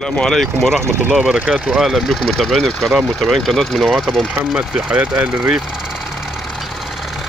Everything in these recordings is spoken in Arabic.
السلام عليكم ورحمة الله وبركاته. أهلا بكم متابعين الكرام متابعين قناة منوعات أبو محمد في حياة أهل الريف.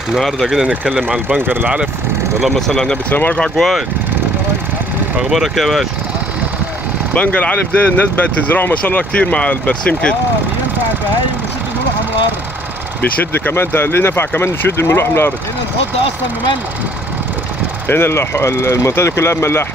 النهاردة جينا نتكلم عن البنجر العلف. اللهم صل على النبي. السلام عليكم عجوان أخبارك يا باشا؟ بنجر العلف ده الناس بقت تزرعه ما شاء الله كتير مع البرسيم كده. آه بينفع البهايم ويشد الملوحة من الأرض. بيشد كمان ده ليه نفع كمان يشد الملوحة من الأرض؟ لأن الحوض ده أصلا مملح هنا المنطقة دي كلها ملاحة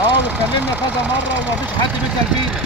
آه واتكلمنا كذا مرة ومفيش حد بيسأل فينا.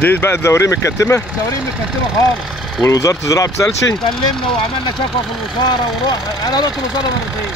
دي بقى الزواريم الكتمة الزوارين متكتبه خالص. والوزارة الزراعة بتسألش؟ وكلمنا وعملنا شكوى في الوزارة وروح. أنا رحت الوزارة مرتين.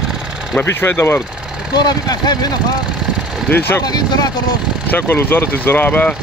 مفيش فايدة برضه. الدكتوره بيبقى خايف هنا خالص. دي شكوى. زراعة الرز. شكوى لوزارة الزراعة بقى.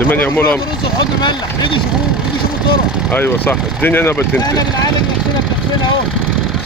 لمن يعملها الرز الحوض مملح يجي يشوفوه يجي يشوفوا الذره أيوه صح. الدنيا هنا إحنا بتنتهي بنعالج نفسنا بنفسنا أهو.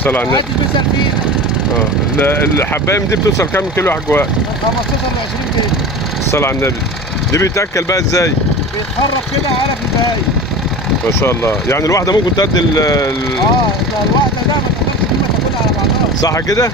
صل على النبي. محدش بيسأل فينا. آه. الحبايم دي بتوصل كام كيلو من 15 ل 20 كيلو. الصلاة على النبي. دي بيتأكل بقى إزاي؟ بيتحرك كده على في ما شاء الله. يعني الواحدة ممكن تدي ال- آه ده الواحدة ده ما تقدرش تاكلها على بعضها. صح كده؟ آه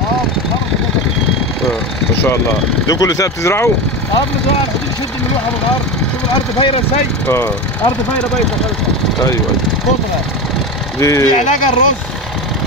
آه. ما شاء الله. دي كل سنة بتزرعوا؟ قبل زراعة الحديد يشد الملوحة من الأرض. شوف الأرض فايرة إزاي؟ آه. أرض فايرة بايظة خالص أيوه أيوة. خضرة دي دي علاجها الرز.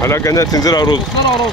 علاجه انها تنزرع رز. وصلها رز.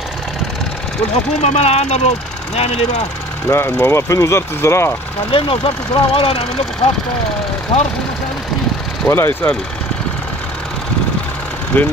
والحكومة منع عنا الرز نعمل إيه بقى؟ لا ما هو فين وزارة الزراعة؟ كلمنا وزارة الزراعة وقالوا هنعمل لكم خط آه، صرف وما سألوش فيه. ولا هيسالوا دي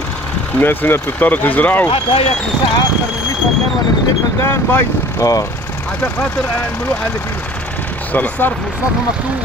الناس هنا بتضطر تزرعوا. مساحات ضيق مساحة أكتر من 100 فدان ولا 200 فدان بايظ. آه. عشان خاطر آه، الملوحة اللي فيها الصرف والصرف مكتوب.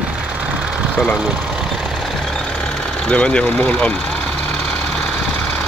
على النبي لمن يهمه الأمر.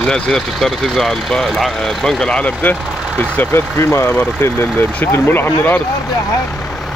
الناس هنا بتضطر تزرع الب- الع- البنجر العلف ده بتستفاد فيه مرتين لأن بيشد الملوحة من الأرض.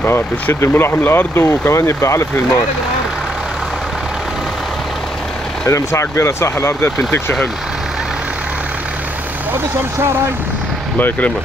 آه بتشد الملوحة من الأرض وكمان يبقى علف للمواد هنا مساحة كبيرة صح الأرض دي بتنتجش حلو. ما الله يكرمك.